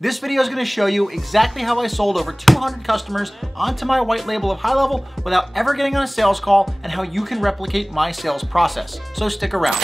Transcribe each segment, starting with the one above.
This video is gonna show you exactly how I sold over 200 customers onto my white label of high level without ever getting on a sales call and how you can replicate my sales process. So stick around.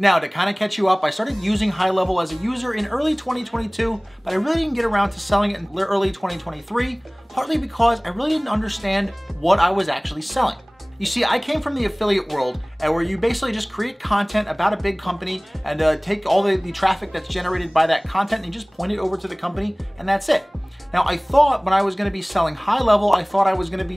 Now, to kind of catch you up, I started using High Level as a user in early 2022, but I really didn't get around to selling it in early 2023, partly because I really didn't understand what I was actually selling. You see, I came from the affiliate world and where you basically just create content about a big company and uh, take all the, the traffic that's generated by that content and just point it over to the company and that's it. Now, I thought when I was gonna be selling high level, I thought I was gonna be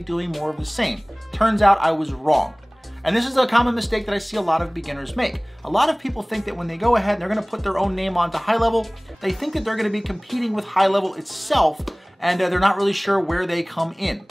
doing more of the same. Turns out I was wrong. And this is a common mistake that I see a lot of beginners make. A lot of people think that when they go ahead and they're gonna put their own name onto high level, they think that they're gonna be competing with high level itself and uh, they're not really sure where they come in.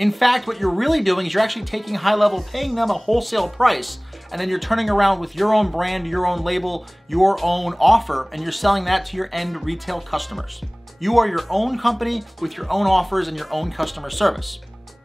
In fact, what you're really doing is you're actually taking high level, paying them a wholesale price, and then you're turning around with your own brand, your own label, your own offer, and you're selling that to your end retail customers. You are your own company with your own offers and your own customer service.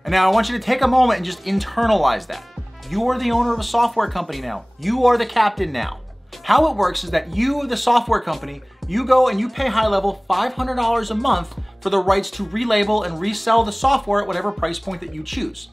And now I want you to take a moment and just internalize that. You are the owner of a software company now. You are the captain now. How it works is that you, the software company, you go and you pay high level $500 a month for the rights to relabel and resell the software at whatever price point that you choose.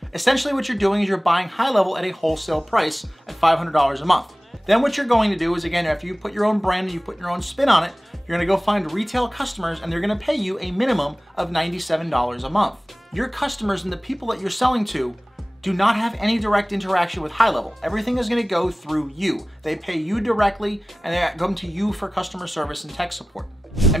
Essentially what you're doing is you're buying high level at a wholesale price at $500 a month. Then what you're going to do is again, after you put your own brand and you put your own spin on it, you're gonna go find retail customers and they're gonna pay you a minimum of $97 a month. Your customers and the people that you're selling to do not have any direct interaction with high level. Everything is gonna go through you. They pay you directly and they come to you for customer service and tech support. And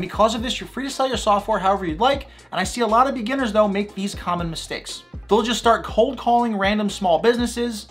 because of this, you're free to sell your software however you'd like. And I see a lot of beginners though make these common mistakes. They'll just start cold calling random small businesses.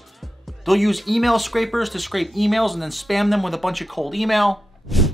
They'll use email scrapers to scrape emails and then spam them with a bunch of cold email.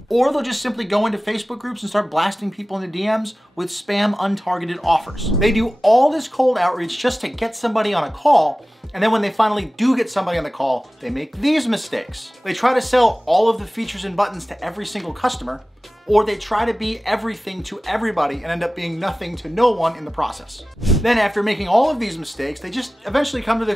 Or they'll just simply go into Facebook groups and start blasting people in the DMs with spam untargeted offers. They do all this cold outreach just to get somebody on a call, and then when they finally do get somebody on the call, they make these mistakes. They try to sell all of the features and buttons to every single customer, or they try to be everything to everybody and end up being nothing to no one in the process. Then after making all of these mistakes, they just eventually come to the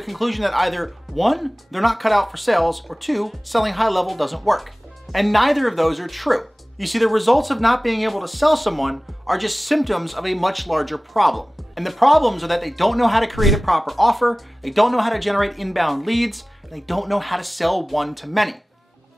conclusion that either one, they're not cut out for sales, or two, selling high level doesn't work. And neither of those are true. You see, the results of not being able to sell someone are just symptoms of a much larger problem. And the problems are that they don't know how to create a proper offer, they don't know how to generate inbound leads, and they don't know how to sell one to many.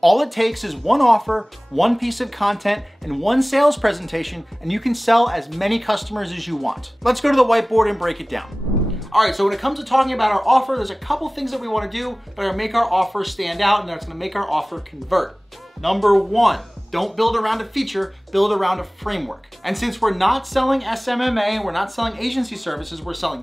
All it takes is one offer, one piece of content, and one sales presentation, and you can sell as many customers as you want. Let's go to the whiteboard and break it down. All right, so when it comes to talking about our offer, there's a couple things that we wanna do that are gonna make our offer stand out and that's gonna make our offer convert. Number one, don't build around a feature, build around a framework. And since we're not selling SMMA, we're not selling agency services, we're selling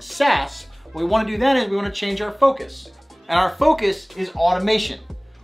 SaaS, what we wanna do then is we wanna change our focus. And our focus is automation.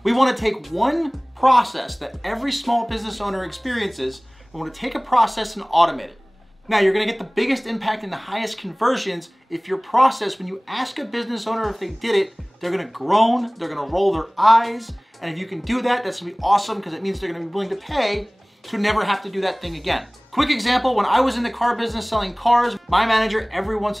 We wanna take one process that every small business owner experiences, and we wanna take a process and automate it. Now, you're gonna get the biggest impact and the highest conversions if your process, when you ask a business owner if they did it, they're gonna groan, they're gonna roll their eyes, and if you can do that, that's gonna be awesome because it means they're gonna be willing to pay to never have to do that thing again. Quick example, when I was in the car business selling cars, my manager every once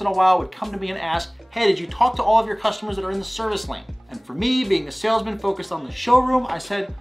in a while would come to me and ask, hey, did you talk to all of your customers that are in the service lane? And for me, being a salesman focused on the showroom, I said,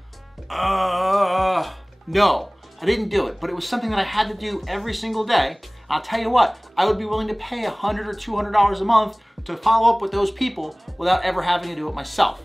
uh, no, I didn't do it, but it was something that I had to do every single day. I'll tell you what, I would be willing to pay 100 or $200 a month to follow up with those people without ever having to do it myself.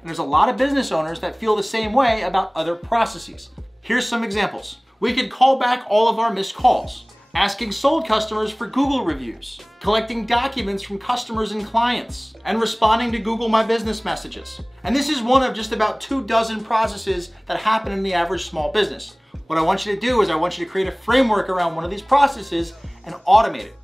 And there's a lot of business owners that feel the same way about other processes. Here's some examples. We could call back all of our missed calls, asking sold customers for Google reviews, collecting documents from customers and clients, and responding to Google My Business messages. And this is one of just about two dozen processes that happen in the average small business. What I want you to do is I want you to create a framework around one of these processes and automate it.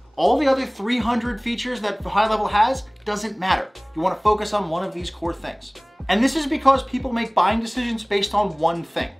All the other 300 features that High Level has doesn't matter. You wanna focus on one of these core things. And this is because people make buying decisions based on one thing.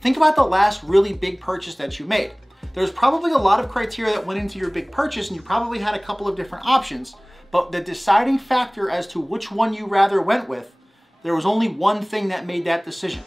Think about the last really big purchase that you made. There's probably a lot of criteria that went into your big purchase and you probably had a couple of different options, but the deciding factor as to which one you rather went with, there was only one thing that made that decision.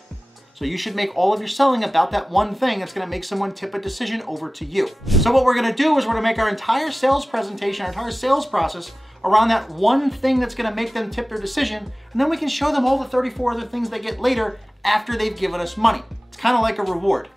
So you should make all of your selling about that one thing that's gonna make someone tip a decision over to you. So what we're gonna do is we're gonna make our entire sales presentation, our entire sales process around that one thing that's gonna make them tip their decision, and then we can show them all the 34 other things they get later after they've given us money. It's kind of like a reward.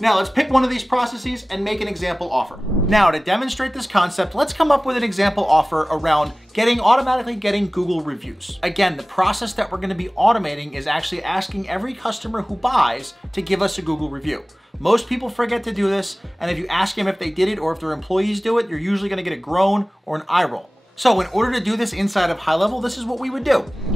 Now let's pick one of these processes and make an example offer. Now to demonstrate this concept, let's come up with an example offer around getting automatically getting Google reviews. Again, the process that we're gonna be automating is actually asking every customer who buys to give us a Google review. Most people forget to do this, and if you ask them if they did it or if their employees do it, you're usually gonna get a groan or an eye roll. So in order to do this inside of high level, this is what we would do.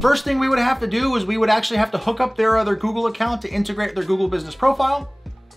First thing we would have to do is we would actually have to hook up their other Google account to integrate their Google business profile.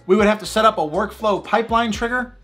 We would have to set up a workflow pipeline trigger.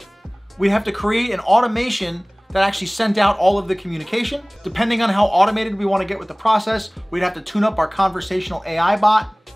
We'd have to create an automation that actually sent out all of the communication. Depending on how automated we want to get with the process, we'd have to tune up our conversational AI bot.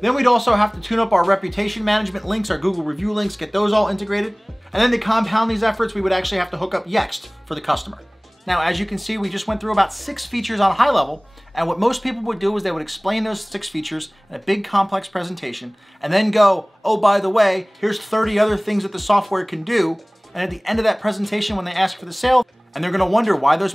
Then we'd also have to tune up our reputation management links, our Google review links, get those all integrated. And then to compound these efforts, we would actually have to hook up Yext for the customer. Now, as you can see, we just went through about six features on a high level, and what most people would do is they would explain those six features in a big complex presentation, and then go, oh, by the way, here's 30 other things that the software can do, and at the end of that presentation, when they ask for the sale, and they're gonna wonder why those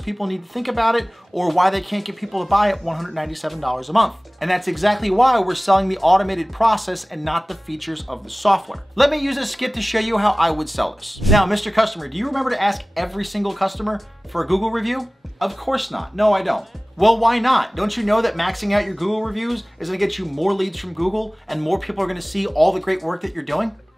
people need to think about it or why they can't get people to buy it $197 a month. And that's exactly why we're selling the automated process and not the features of the software. Let me use a skit to show you how I would sell this. Now, Mr. Customer, do you remember to ask every single customer for a Google review? Of course not. No, I don't. Well, why not? Don't you know that maxing out your Google reviews is gonna get you more leads from Google and more people are gonna see all the great work that you're doing?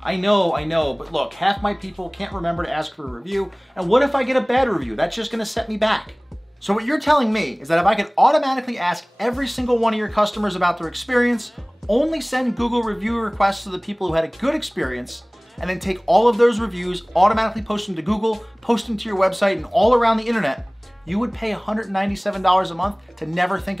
I know, I know, but look, half my people can't remember to ask for a review, and what if I get a bad review? That's just gonna set me back. So what you're telling me is that if I could automatically ask every single one of your customers about their experience, only send Google review requests to the people who had a good experience, and then take all of those reviews, automatically post them to Google, post them to your website and all around the internet, you would pay $197 a month to never think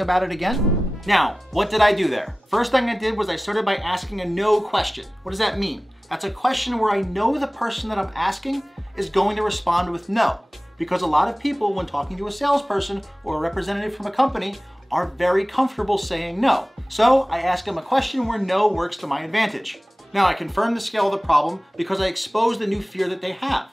about it again? Now, what did I do there? First thing I did was I started by asking a no question. What does that mean? That's a question where I know the person that I'm asking is going to respond with no. Because a lot of people, when talking to a salesperson or a representative from a company, are very comfortable saying no. So I ask them a question where no works to my advantage. Now I confirm the scale of the problem because I expose the new fear that they have.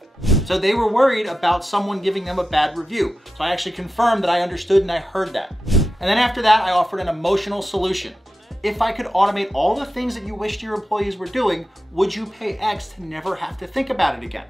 So they were worried about someone giving them a bad review. So I actually confirmed that I understood and I heard that. And then after that, I offered an emotional solution if I could automate all the things that you wished your employees were doing, would you pay X to never have to think about it again?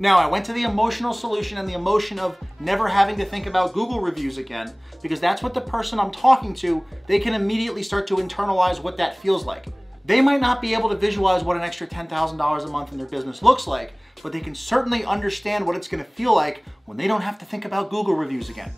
Now, I went to the emotional solution and the emotion of never having to think about Google reviews again, because that's what the person I'm talking to, they can immediately start to internalize what that feels like. They might not be able to visualize what an extra $10,000 a month in their business looks like, but they can certainly understand what it's gonna feel like when they don't have to think about Google reviews again.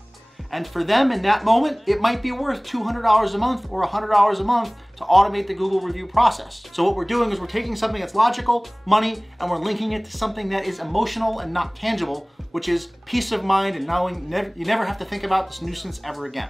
And for them in that moment, it might be worth $200 a month or $100 a month to automate the Google review process. So what we're doing is we're taking something that's logical, money, and we're linking it to something that is emotional and not tangible, which is peace of mind and knowing you never have to think about this nuisance ever again.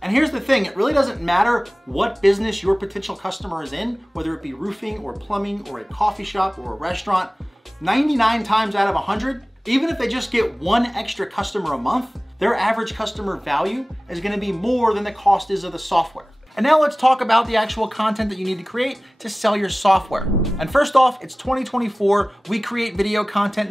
And here's the thing, it really doesn't matter what business your potential customer is in, whether it be roofing or plumbing or a coffee shop or a restaurant, 99 times out of 100, even if they just get one extra customer a month, their average customer value is gonna be more than the cost is of the software. And now let's talk about the actual content that you need to create to sell your software. And first off, it's 2024. We create video content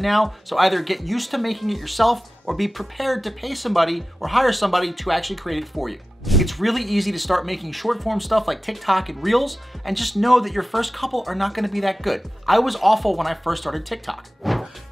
now, so either get used to making it yourself or be prepared to pay somebody or hire somebody to actually create it for you. It's really easy to start making short form stuff like TikTok and Reels, and just know that your first couple are not gonna be that good. I was awful when I first started TikTok.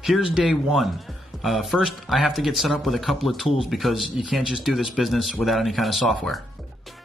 Here's day one. Uh, first, I have to get set up with a couple of tools because you can't just do this business without any kind of software.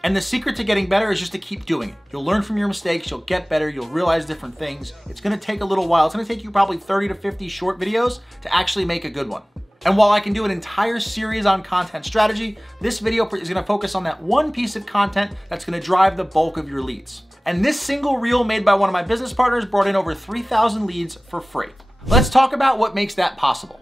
And the secret to getting better is just to keep doing it. You'll learn from your mistakes, you'll get better, you'll realize different things. It's gonna take a little while. It's gonna take you probably 30 to 50 short videos to actually make a good one. And while I can do an entire series on content strategy, this video is gonna focus on that one piece of content that's gonna drive the bulk of your leads. And this single reel made by one of my business partners brought in over 3,000 leads for free. Let's talk about what makes that possible.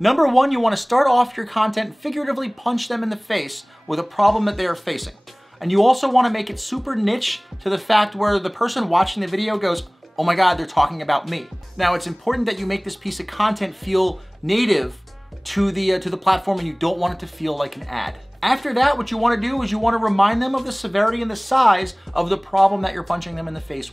Number one, you wanna start off your content figuratively punch them in the face with a problem that they are facing. And you also wanna make it super niche to the fact where the person watching the video goes, oh my God, they're talking about me. Now it's important that you make this piece of content feel native to the, uh, to the platform and you don't want it to feel like an ad. After that, what you wanna do is you wanna remind them of the severity and the size of the problem that you're punching them in the face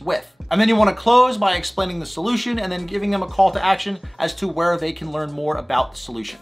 with. And then you wanna close by explaining the solution and then giving them a call to action as to where they can learn more about the solution.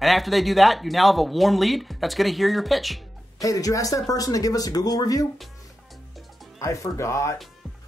And after they do that, you now have a warm lead that's gonna hear your pitch. Hey, did you ask that person to give us a Google review? I forgot.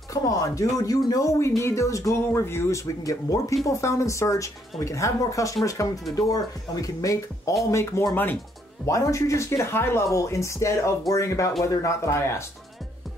Come on, dude, you know we need those Google reviews so we can get more people found in search and we can have more customers coming through the door and we can make all make more money. Why don't you just get high level instead of worrying about whether or not that I asked?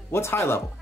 What's high level?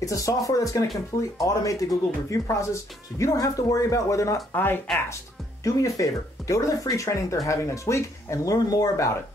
It's a software that's gonna completely automate the Google review process so you don't have to worry about whether or not I asked. Do me a favor, go to the free training they're having next week and learn more about it.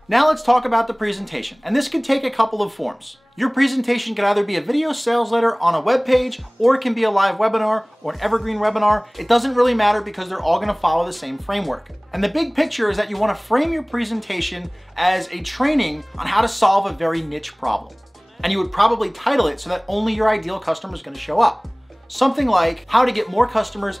Now let's talk about the presentation, and this could take a couple of forms. Your presentation could either be a video sales letter on a web page, or it can be a live webinar or an evergreen webinar. It doesn't really matter because they're all gonna follow the same framework. And the big picture is that you wanna frame your presentation as a training on how to solve a very niche problem. And you would probably title it so that only your ideal customer is gonna show up. Something like how to get more customers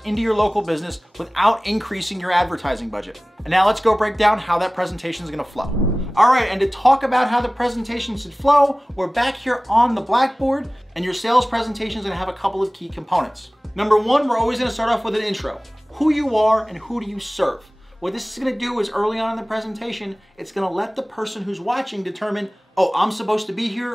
into your local business without increasing your advertising budget. And now let's go break down how that presentation is gonna flow. All right, and to talk about how the presentation should flow, we're back here on the blackboard and your sales presentation is gonna have a couple of key components. Number one, we're always gonna start off with an intro. Who you are and who do you serve? What this is gonna do is early on in the presentation, it's gonna let the person who's watching determine, oh, I'm supposed to be here,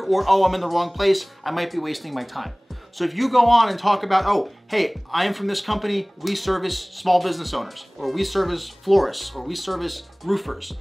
or oh, I'm in the wrong place, I might be wasting my time. So if you go on and talk about, oh, hey, I am from this company, we service small business owners, or we service florists, or we service roofers.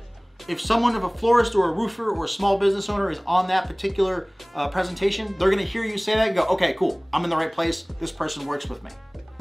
If someone of a florist or a roofer or a small business owner is on that particular uh, presentation, they're gonna hear you say that and go, okay, cool, I'm in the right place, this person works with me.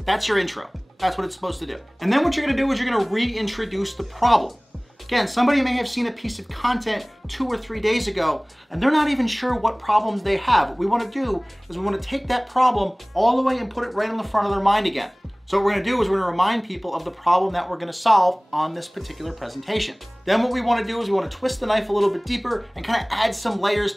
That's your intro. That's what it's supposed to do. And then what you're gonna do is you're gonna reintroduce the problem. Again, somebody may have seen a piece of content two or three days ago, and they're not even sure what problems they have. What we wanna do is we wanna take that problem all the way and put it right on the front of their mind again. So what we're gonna do is we're gonna remind people of the problem that we're gonna solve on this particular presentation. Then what we wanna do is we wanna twist the knife a little bit deeper and kind of add some layers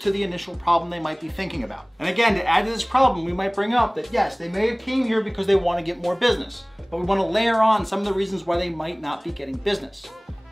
to the initial problem they might be thinking about. And again, to add to this problem, we might bring up that yes, they may have came here because they wanna get more business, but we wanna layer on some of the reasons why they might not be getting business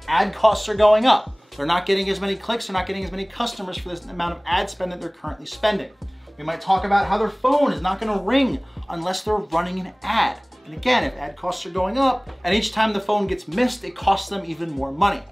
ad costs are going up. They're not getting as many clicks, they're not getting as many customers for this amount of ad spend that they're currently spending. We might talk about how their phone is not gonna ring unless they're running an ad. And again, if ad costs are going up, and each time the phone gets missed, it costs them even more money.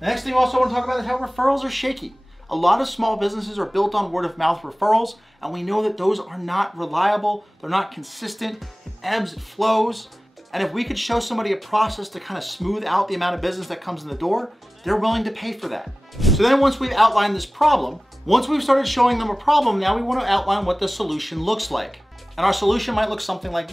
The next thing we also want to talk about is how referrals are shaky. A lot of small businesses are built on word of mouth referrals, and we know that those are not reliable, they're not consistent, it ebbs, it flows, and if we could show somebody a process to kind of smooth out the amount of business that comes in the door, they're willing to pay for that. So then once we've outlined this problem, once we've started showing them a problem, now we want to outline what the solution looks like. And our solution might look something like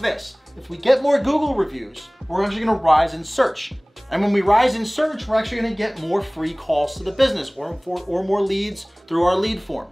this. If we get more Google reviews, we're actually gonna rise in search. And when we rise in search, we're actually gonna get more free calls to the business or, for, or more leads through our lead form.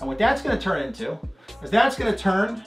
And what that's gonna turn into is that's gonna turn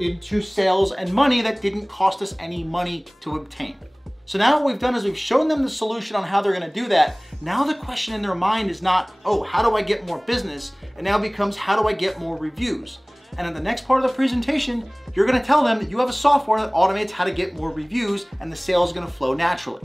into sales and money that didn't cost us any money to obtain. So now what we've done is we've shown them the solution on how they're gonna do that. Now the question in their mind is not, oh, how do I get more business? It now becomes, how do I get more reviews? And in the next part of the presentation, you're gonna tell them that you have a software that automates how to get more reviews and the sales is gonna flow naturally.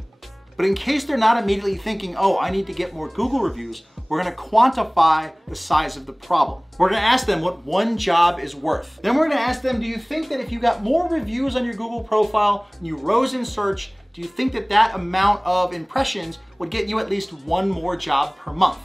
But in case they're not immediately thinking, oh, I need to get more Google reviews, we're gonna quantify the size of the problem. We're gonna ask them what one job is worth. Then we're gonna ask them, do you think that if you got more reviews on your Google profile and you rose in search, do you think that that amount of impressions would get you at least one more job per month?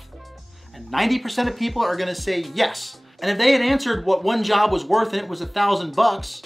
And 90% of people are gonna say yes. And if they had answered what one job was worth and it was a thousand bucks,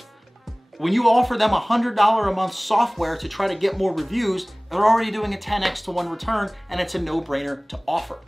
when you offer them a $100 a month software to try to get more reviews, they're already doing a 10x to one return and it's a no-brainer to offer.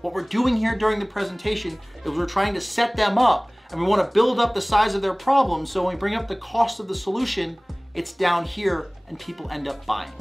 What we're doing here during the presentation is we're trying to set them up and we want to build up the size of their problem so when we bring up the cost of the solution, it's down here and people end up buying.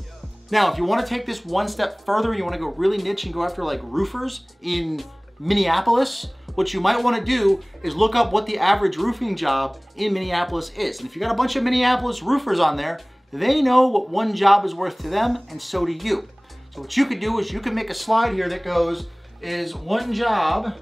Now, if you want to take this one step further, you want to go really niche and go after like roofers in Minneapolis, what you might want to do is look up what the average roofing job in Minneapolis is. And if you got a bunch of Minneapolis roofers on there, they know what one job is worth to them and so do you. So what you could do is you can make a slide here that goes, is one job,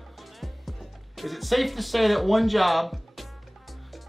is it safe to say that one job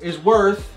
is worth,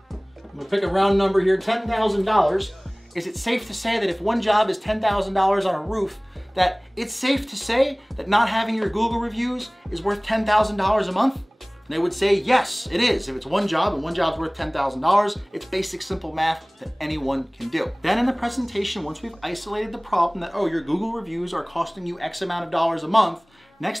I'm gonna pick a round number here, $10,000. Is it safe to say that if one job is $10,000 on a roof, that it's safe to say that not having your Google reviews is worth $10,000 a month? And they would say, yes, it is. If it's one job and one job's worth $10,000, it's basic simple math that anyone can do. Then in the presentation, once we've isolated the problem that, oh, your Google reviews are costing you X amount of dollars a month, next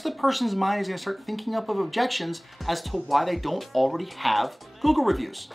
the person's mind is gonna start thinking up of objections as to why they don't already have Google reviews.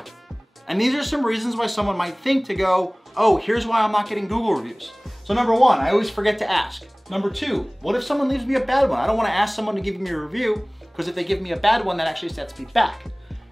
And these are some reasons why someone might think to go, oh, here's why I'm not getting Google reviews. So number one, I always forget to ask. Number two, what if someone leaves me a bad one? I don't wanna ask someone to give me a review because if they give me a bad one, that actually sets me back.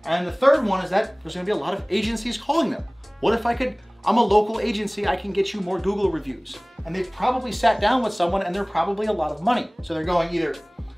And the third one is that there's gonna be a lot of agencies calling them. What if I could, I'm a local agency, I can get you more Google reviews. And they've probably sat down with someone and they're probably a lot of money. So they're going either,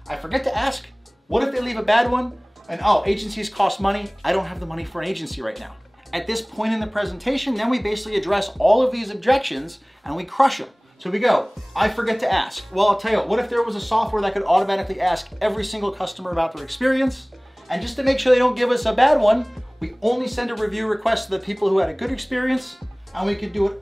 I forget to ask, what if they leave a bad one? And oh, agencies cost money, I don't have the money for an agency right now. At this point in the presentation, then we basically address all of these objections and we crush them. So we go, I forget to ask. Well, I'll tell you, what if there was a software that could automatically ask every single customer about their experience? And just to make sure they don't give us a bad one, we only send a review request to the people who had a good experience, and we could do it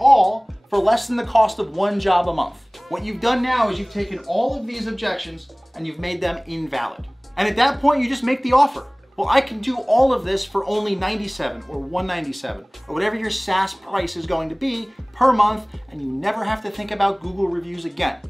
all for less than the cost of one job a month. What you've done now is you've taken all of these objections and you've made them invalid. And at that point, you just make the offer. Well, I can do all of this for only 97 or 197 or whatever your SaaS price is going to be per month, and you never have to think about Google reviews again.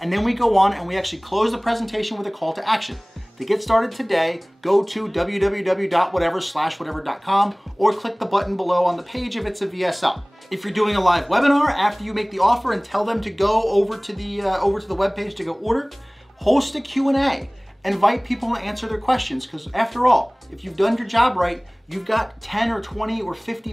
And then we go on and we actually close the presentation with a call to action. To get started today, go to www.whatever slash whatever.com or click the button below on the page if it's a VSL. If you're doing a live webinar after you make the offer and tell them to go over to the uh, over to the webpage to go order, host a Q&A. Invite people to answer their questions because after all, if you've done your job right, you've got 10 or 20 or 50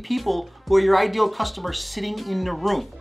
people who are your ideal customers sitting in the room.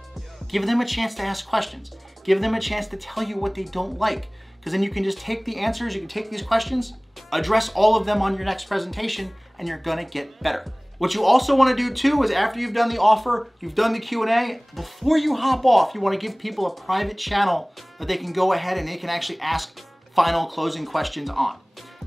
Give them a chance to ask questions. Give them a chance to tell you what they don't like because then you can just take the answers, you can take these questions, address all of them on your next presentation, and you're gonna get better. What you also wanna do too is after you've done the offer, you've done the Q&A, before you hop off, you wanna give people a private channel that they can go ahead and they can actually ask final closing questions on.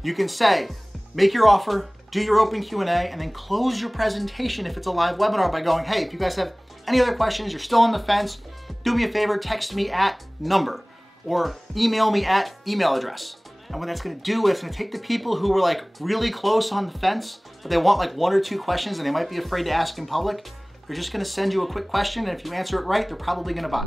You can say, make your offer, do your open Q&A, and then close your presentation if it's a live webinar by going, hey, if you guys have any other questions, you're still on the fence, do me a favor, text me at number or email me at email address. And what that's gonna do is gonna take the people who were like really close on the fence, but they want like one or two questions and they might be afraid to ask in public. They're just gonna send you a quick question, and if you answer it right, they're probably gonna buy.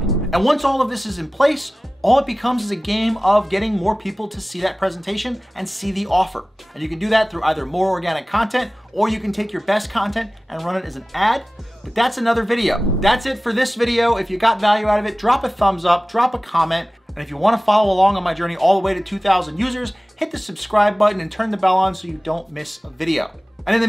And once all of this is in place, all it becomes is a game of getting more people to see that presentation and see the offer. And you can do that through either more organic content, or you can take your best content and run it as an ad, but that's another video. That's it for this video. If you got value out of it, drop a thumbs up, drop a comment, and if you want to follow along on my journey all the way to 2,000 users, hit the subscribe button and turn the bell on so you don't miss a video. And in the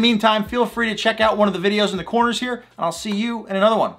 meantime, feel free to check out one of the videos in the corners here, and I'll see you in another one.